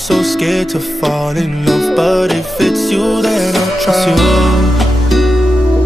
So scared to fall in love, but if it's you, then I'll trust you.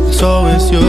It's always you.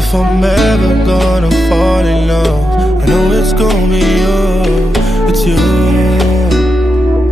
If I'm ever gonna fall in love, I know it's gonna be you. It's you.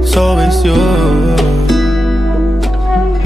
It's always you.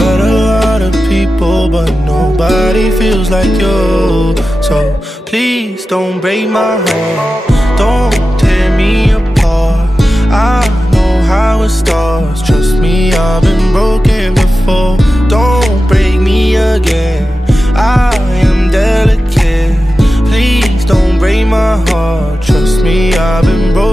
Met a lot of people, but nobody feels like you. So please don't break my heart.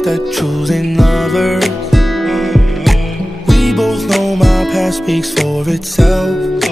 Not the best at choosing lovers. We both know my past speaks for itself.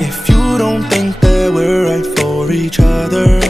If you don't think that we're right for each other,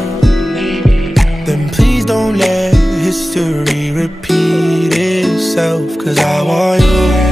then please don't let history repeat itself. Cause I want you,